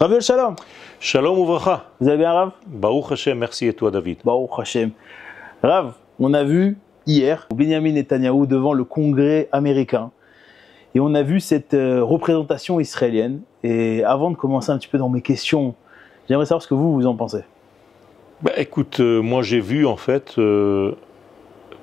Rav Shalom, Shalom Ouvracha. vous allez bien Rav? Baruch Hashem, merci et toi David. Baruch Hashem. Rav, on a vu hier Benjamin Netanyahou devant le Congrès américain et on a vu cette euh, représentation israélienne. Et avant de commencer un petit peu dans mes questions, j'aimerais savoir ce que vous, vous en pensez. Bah, écoute, euh, moi j'ai vu en fait euh,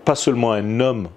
pas seulement un homme,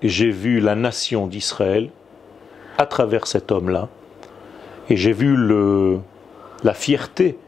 j'ai vu la nation d'Israël à travers cet homme-là. Et j'ai vu le, la fierté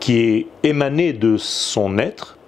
qui est émanée de son être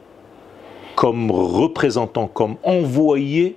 comme représentant, comme envoyé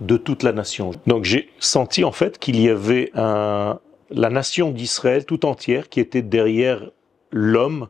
de toute la nation. Donc j'ai senti en fait qu'il y avait la nation d'Israël tout entière qui était derrière l'homme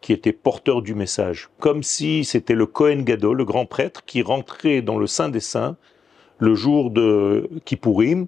qui était porteur du message. Comme si c'était le Kohen Gadol, le grand prêtre, qui rentrait dans le Saint des Saints le jour de Kippourim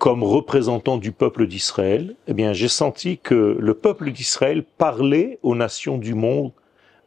comme représentant du peuple d'Israël. Eh bien, j'ai senti que le peuple d'Israël parlait aux nations du monde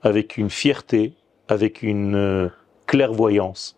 avec une fierté, avec une euh, clairvoyance,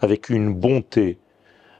avec une bonté,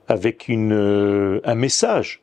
avec une, euh, un message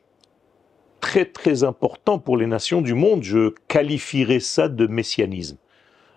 très très important pour les nations du monde. Je qualifierais ça de messianisme.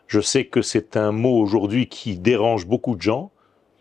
Je sais que c'est un mot aujourd'hui qui dérange beaucoup de gens,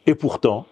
et pourtant,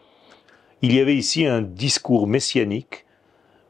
il y avait ici un discours messianique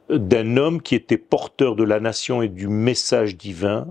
d'un homme qui était porteur de la nation et du message divin,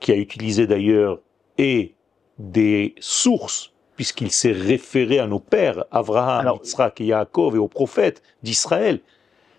qui a utilisé d'ailleurs et des sources, puisqu'il s'est référé à nos pères, Abraham, Yitzhak et Yaakov, et aux prophètes d'Israël.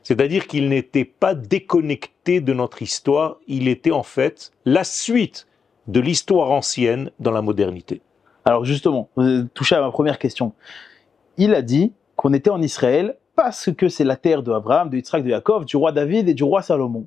C'est-à-dire qu'il n'était pas déconnecté de notre histoire, il était en fait la suite de l'histoire ancienne dans la modernité. Alors justement, vous avez touché à ma première question. Il a dit qu'on était en Israël parce que c'est la terre de Abraham, de Yitzhak, de Yaakov, du roi David et du roi Salomon.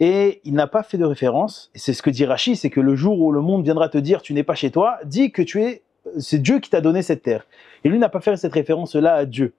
Et il n'a pas fait de référence, et c'est ce que dit Rachi, c'est que le jour où le monde viendra te dire tu n'es pas chez toi, dis que tu es, c'est Dieu qui t'a donné cette terre. Et lui n'a pas fait cette référence-là à Dieu.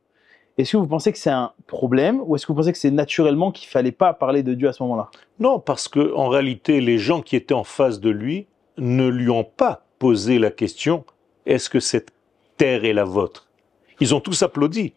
Est-ce que vous pensez que c'est un problème, ou est-ce que vous pensez que c'est naturellement qu'il fallait pas parler de Dieu à ce moment-là? Non, parce que en réalité, les gens qui étaient en face de lui ne lui ont pas posé la question est-ce que cette terre est la vôtre? Ils ont tous applaudi.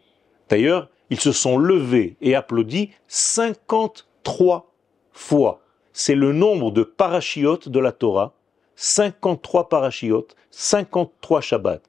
D'ailleurs, ils se sont levés et applaudis 53 fois. C'est le nombre de parachiotes de la Torah. 53 parachiotes, 53 Shabbat.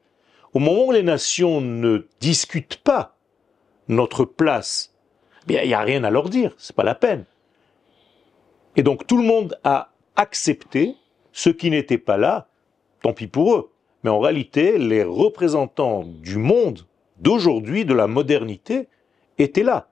Au moment où les nations ne discutent pas notre place, bien, il n'y a rien à leur dire, c'est pas la peine. Et donc tout le monde a accepté ceux qui n'étaient pas là, tant pis pour eux. Mais en réalité, les représentants du monde d'aujourd'hui, de la modernité, étaient là.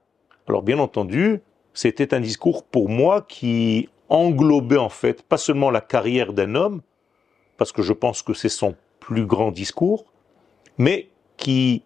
Alors bien entendu, c'était un discours pour moi qui englobait en fait pas seulement la carrière d'un homme, parce que je pense que c'est son plus grand discours, mais qui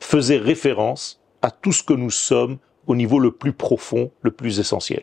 faisait référence à tout ce que nous sommes au niveau le plus profond, le plus essentiel.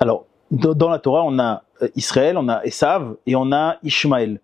Alors, dans, dans la Torah, on a euh, Israël, on a Esav et on a Ishmaël.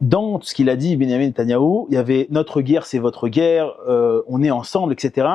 Dans ce qu'il a dit, Benjamin Netanyahu, il y avait notre guerre, c'est votre guerre, euh, on est ensemble, etc.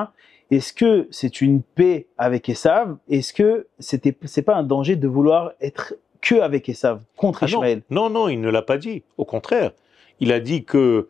Est-ce que c'est une paix avec Esav? Est-ce que c'était c'est pas un danger de vouloir être que avec Esav contre Ah non. Ishmaël? Non, non, il ne l'a pas dit. Au contraire, il a dit que,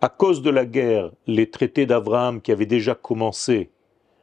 à cause de la guerre, les traités d'Abraham qui avaient déjà commencé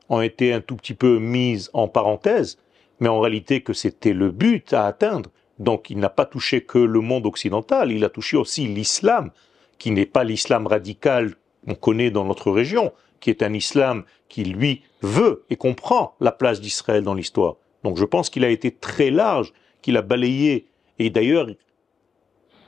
ont été un tout petit peu mis en parenthèse, mais en réalité que c'était le but à atteindre. Donc il n'a pas touché que le monde occidental, il a touché aussi l'islam, qui n'est pas l'islam radical qu'on connaît dans notre région, qui est un islam qui, lui, veut et comprend la place d'Israël dans l'histoire. Donc je pense qu'il a été très large, qu'il a balayé. Et d'ailleurs,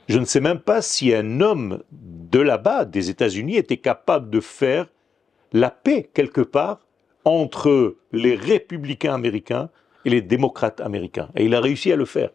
je ne sais même pas si un homme de là-bas, des États-Unis, était capable de faire la paix quelque part entre les républicains américains et les démocrates américains. Et il a réussi à le faire.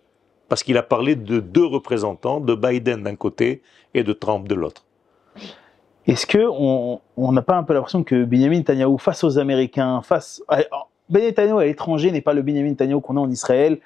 Parce qu'il a parlé de deux représentants, de Biden d'un côté et de Trump de l'autre. Est-ce que on n'a pas un peu l'impression que Benjamin Netanyahu face aux Américains, face à, Benjamin Netanyahu à l'étranger n'est pas le Benjamin Netanyahu qu'on a en Israël.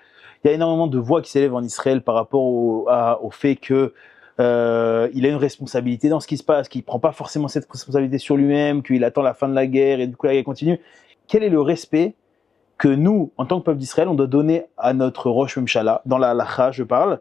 Il y a énormément de voix qui s'élèvent en Israël par rapport au, fait que euh, a une responsabilité dans ce qui se passe, qu'il prend pas forcément cette responsabilité sur lui-même, qu'il attend la fin de la guerre et du coup la guerre continue. Quel est le respect que nous, en tant que peuple d'Israël, on doit donner à notre Rosh Mshala, dans la halacha, je parle,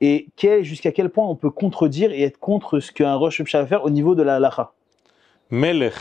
et quel- jusqu'à quel point on peut contredire et être contre ce qu'un Rosh va faire au niveau de la halacha Melech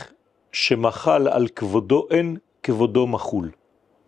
shemachal al kvodo en kvodo.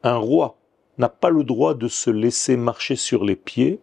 Un roi n'a pas le droit de se laisser marcher sur les pieds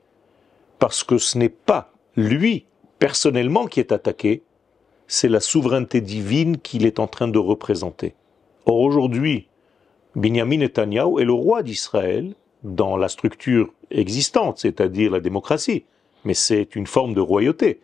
parce que ce n'est pas lui personnellement qui est attaqué, c'est la souveraineté divine qu'il est en train de représenter. Or aujourd'hui, Binyamin Netanyahu est le roi d'Israël dans la structure existante, c'est-à-dire la démocratie, mais c'est une forme de royauté.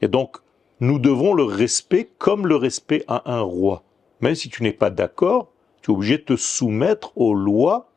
Et donc, nous devons le respect comme le respect à un roi. Même si tu n'es pas d'accord, tu es obligé de te soumettre aux lois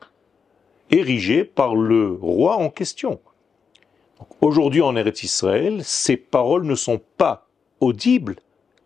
érigées par le roi en question. Aujourd'hui en Eretz Israël, ces paroles ne sont pas audibles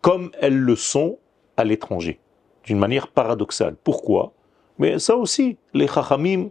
comme elles le sont à l'étranger, d'une manière paradoxale. Pourquoi? Mais ça aussi, les Chachamim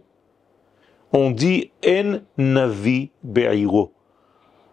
ont dit En Navi Be'iro.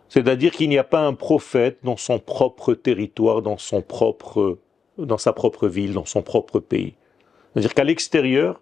C'est-à-dire qu'il n'y a pas un prophète dans son propre territoire, dans, son propre, dans sa propre ville, dans son propre pays. C'est-à-dire qu'à l'extérieur,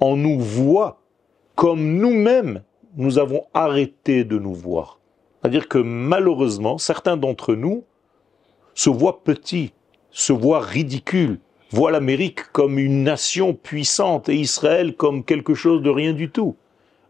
on nous voit comme nous-mêmes, nous avons arrêté de nous voir. C'est-à-dire que malheureusement, certains d'entre nous se voient petits, se voient ridicules, voient l'Amérique comme une nation puissante et Israël comme quelque chose de rien du tout.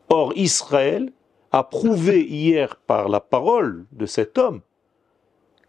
Or, Israël a prouvé hier par la parole de cet homme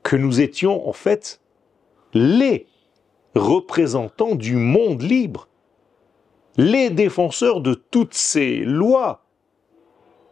que nous étions en fait les représentants du monde libre, les défenseurs de toutes ces lois.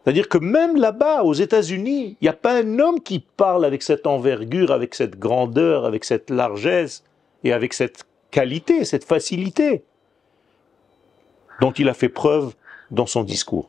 C'est-à-dire que même là-bas, aux États-Unis, il n'y a pas un homme qui parle avec cette envergure, avec cette grandeur, avec cette largesse et avec cette qualité, cette facilité dont il a fait preuve dans son discours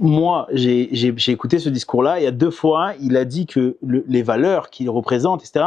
moi, j'ai écouté ce discours-là, il y a deux fois, il a dit que les valeurs qu'il représente, etc.,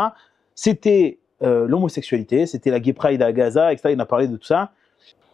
c'était euh, l'homosexualité, c'était la gay pride à Gaza, etc., il a parlé de tout ça.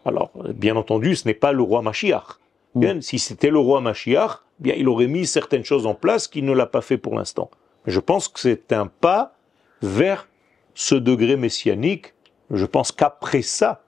Alors, bien entendu, ce n'est pas le roi Mashiach. Mm. Bien, si c'était le roi Mashiach, bien, il aurait mis certaines choses en place qu'il ne l'a pas fait pour l'instant. Je pense que c'est un pas vers ce degré messianique. Je pense qu'après ça,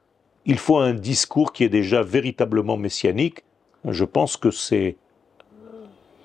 il faut un discours qui est déjà véritablement messianique je pense que c'est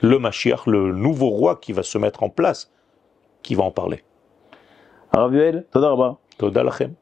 le Mashiach, le nouveau roi qui va se mettre en place, qui va en parler. Toda Toda lachem.